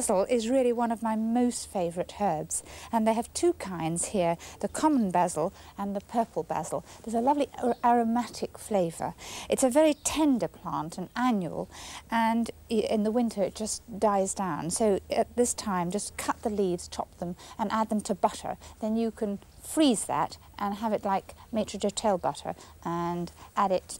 basil is really one of my most favourite herbs and they have two kinds here, the common basil and the purple basil. There's a lovely aromatic flavour. It's a very tender plant, an annual, and in the winter it just dies down. So at this time just cut the leaves, chop them and add them to butter. Then you can freeze that and have it like maitre d'hotel butter and add it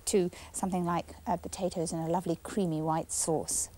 to something like uh, potatoes in a lovely creamy white sauce.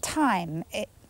Thyme,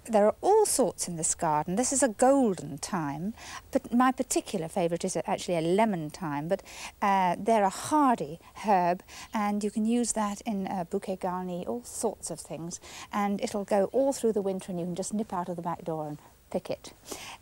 there are all sorts in this garden. This is a golden thyme, but my particular favourite is actually a lemon thyme, but uh, they're a hardy herb and you can use that in a bouquet garni, all sorts of things, and it'll go all through the winter and you can just nip out of the back door and pick it.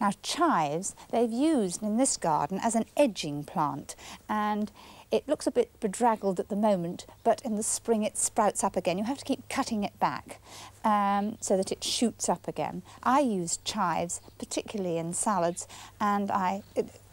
Now chives they've used in this garden as an edging plant and it looks a bit bedraggled at the moment but in the spring it sprouts up again. You have to keep cutting it back um, so that it shoots up again. I use chives particularly in salads and I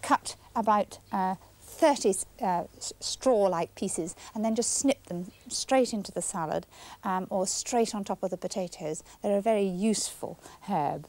cut about uh, 30 uh, straw-like pieces and then just snip them straight into the salad um, or straight on top of the potatoes. They're a very useful herb.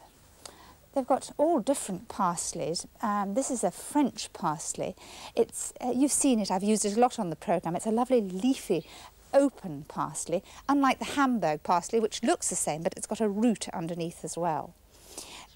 They've got all different parsleys. Um, this is a French parsley. It's, uh, you've seen it, I've used it a lot on the programme. It's a lovely leafy open parsley, unlike the Hamburg parsley, which looks the same, but it's got a root underneath as well.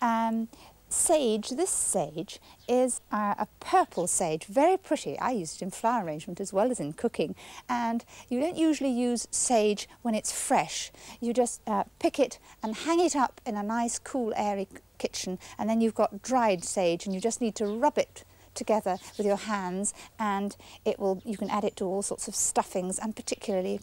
Um, Sage, this sage, is a purple sage, very pretty. I use it in flower arrangement as well as in cooking. And you don't usually use sage when it's fresh. You just uh, pick it and hang it up in a nice, cool, airy kitchen. And then you've got dried sage and you just need to rub it together with your hands and it will, you can add it to all sorts of stuffings and particularly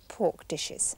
pork dishes.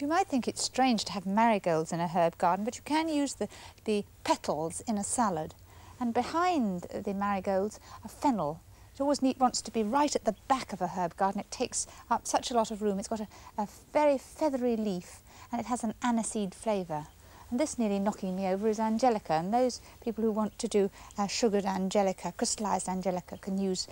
You might think it's strange to have marigolds in a herb garden, but you can use the, the petals in a salad. And behind the marigolds are fennel. It always need, wants to be right at the back of a herb garden. It takes up such a lot of room. It's got a, a very feathery leaf and it has an aniseed flavour. And this nearly knocking me over is angelica. And those people who want to do uh, sugared angelica, crystallised angelica, can use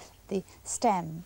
the stem.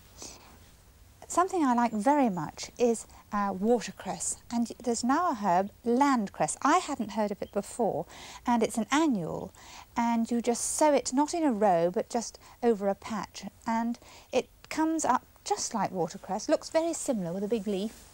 Something I like very much is uh, watercress and there's now a herb, landcress. I hadn't heard of it before and it's an annual and you just sow it not in a row but just over a patch and it comes up just like watercress, looks very similar with a big leaf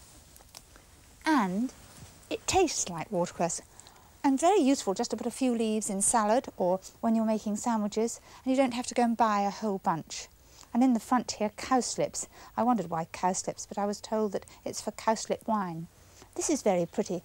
and it tastes like watercress and very useful just to put a few leaves in salad or when you're making sandwiches and you don't have to go and buy a whole bunch. And in the front here, cowslips. I wondered why cowslips, but I was told that it's for cowslip wine. This is very pretty.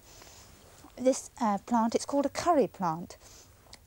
This uh, plant, it's called a curry plant.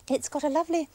It's got a lovely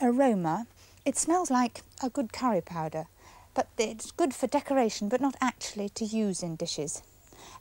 aroma. It smells like a good curry powder, but it's good for decoration, but not actually to use in dishes.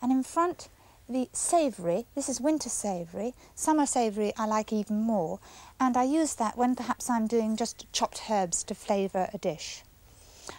And in front, the savoury, this is winter savoury, summer savoury I like even more, and I use that when perhaps I'm doing just chopped herbs to flavour a dish.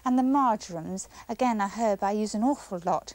And the marjorams, again a herb I use an awful lot.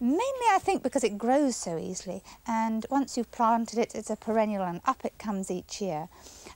Mainly I think because it grows so easily and once you've planted it it's a perennial and up it comes each year.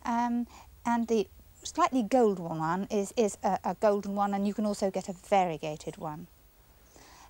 Um, and the slightly golden one is, is a, a golden one and you can also get a variegated one.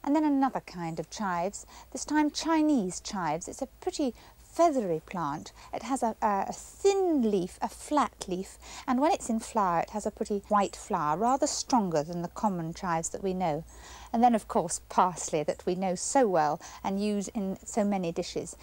And then another kind of chives, this time Chinese chives. It's a pretty feathery plant. It has a, a, thin leaf, a flat leaf, and when it's in flower it has a pretty white flower, rather stronger than the common chives that we know. And then of course parsley that we know so well and use in so many dishes.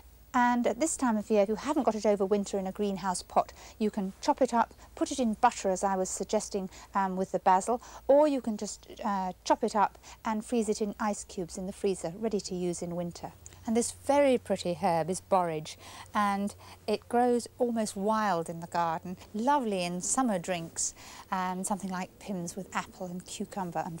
And at this time of year, if you haven't got it over winter in a greenhouse pot, you can chop it up, put it in butter as I was suggesting um, with the basil, or you can just uh, chop it up and freeze it in ice cubes in the freezer, ready to use in winter. And this very pretty herb is borage and it grows almost wild in the garden, lovely in summer drinks and something like Pimm's with apple and cucumber and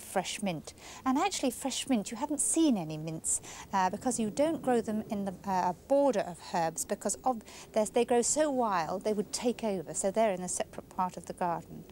fresh mint. And actually fresh mint, you haven't seen any mints uh, because you don't grow them in the uh, border of herbs because of they grow so wild they would take over, so they're in a separate part of the garden.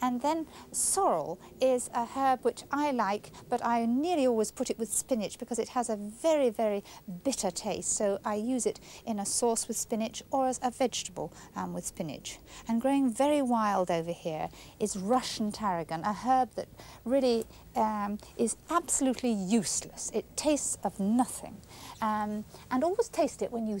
And then sorrel is a herb which I like, but I nearly always put it with spinach because it has a very, very bitter taste. So I use it in a sauce with spinach or as a vegetable um, with spinach. And growing very wild over here is Russian tarragon, a herb that really um, is absolutely useless. It tastes of nothing. Um, and always taste it when you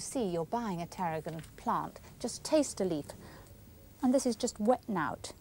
see you're buying a tarragon plant. Just taste a leaf. And this is just wetting out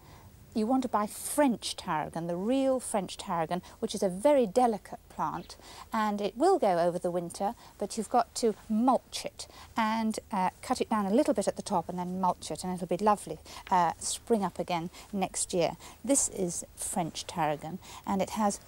you want to buy French tarragon, the real French tarragon, which is a very delicate plant and it will go over the winter, but you've got to mulch it and uh, cut it down a little bit at the top and then mulch it and it'll be lovely, uh, spring up again next year. This is French tarragon and it has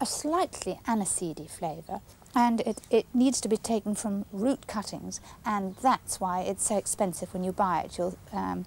a slightly aniseedy flavour and it, it needs to be taken from root cuttings and that's why it's so expensive when you buy it. You'll, um,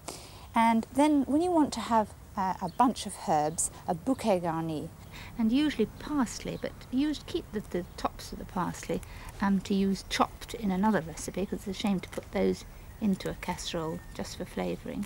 and then when you want to have uh, a bunch of herbs, a bouquet garni, and usually parsley, but use keep the, the tops of the parsley um, to use chopped in another recipe because it's a shame to put those into a casserole just for flavouring.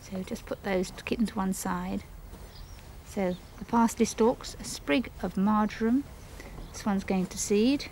So just put those to keep them to one side. So the parsley stalks, a sprig of marjoram, this one's going to seed,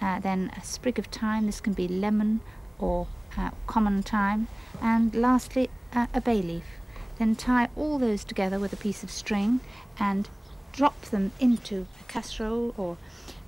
uh, then a sprig of thyme, this can be lemon or uh, common thyme, and lastly uh, a bay leaf. Then tie all those together with a piece of string and drop them into a casserole or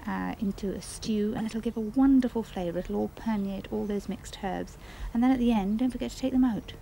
uh, into a stew and it'll give a wonderful flavour. It'll all permeate all those mixed herbs. And then at the end, don't forget to take them out.